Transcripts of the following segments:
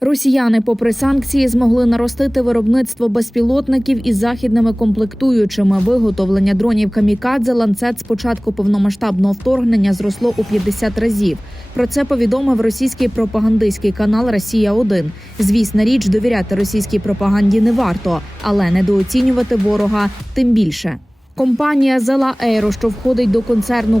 Росіяни, попри санкції, змогли наростити виробництво безпілотників із західними комплектуючими. Виготовлення дронів камікадзе ланцет з початку повномасштабного вторгнення зросло у 50 разів. Про це повідомив російський пропагандистський канал Росія 1 Звісна річ, довіряти російській пропаганді не варто, але недооцінювати ворога тим більше. Компанія Зела Ейро, що входить до концерну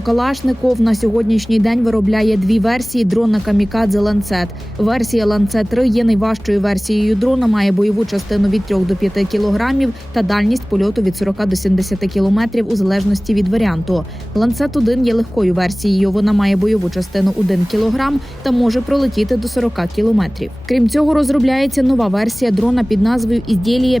Калашников, на сьогоднішній день виробляє дві версії дрона Камікадзе Ланцет. Версія Ланцет 3 є найважчою версією дрона, має бойову частину від 3 до 5 кілограмів та дальність польоту від 40 до 70 кілометрів у залежності від варіанту. Ланцет 1 є легкою версією. Вона має бойову частину 1 кілограм та може пролетіти до 40 кілометрів. Крім цього, розробляється нова версія дрона під назвою Ізділія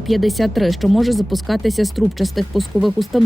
53, що може запускатися з трубчастих пускових установок.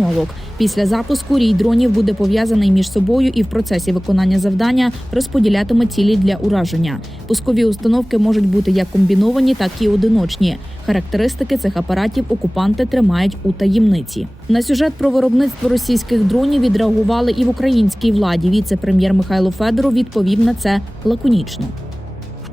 Після запуску рій дронів буде пов'язаний між собою і в процесі виконання завдання розподілятиме цілі для ураження. Пускові установки можуть бути як комбіновані, так і одиночні. Характеристики цих апаратів окупанти тримають у таємниці. На сюжет про виробництво російських дронів відреагували і в українській владі. Віце-прем'єр Михайло Федоров відповів на це лаконічно.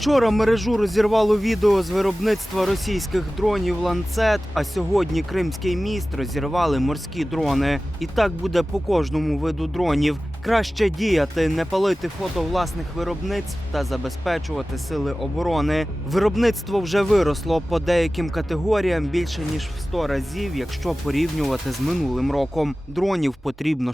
Вчора мережу розірвало відео з виробництва російських дронів ланцет. А сьогодні Кримський міст розірвали морські дрони. І так буде по кожному виду дронів. Краще діяти, не палити фото власних виробництв та забезпечувати сили оборони. Виробництво вже виросло по деяким категоріям більше ніж в 100 разів, якщо порівнювати з минулим роком. Дронів потрібно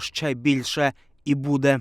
ще більше і буде.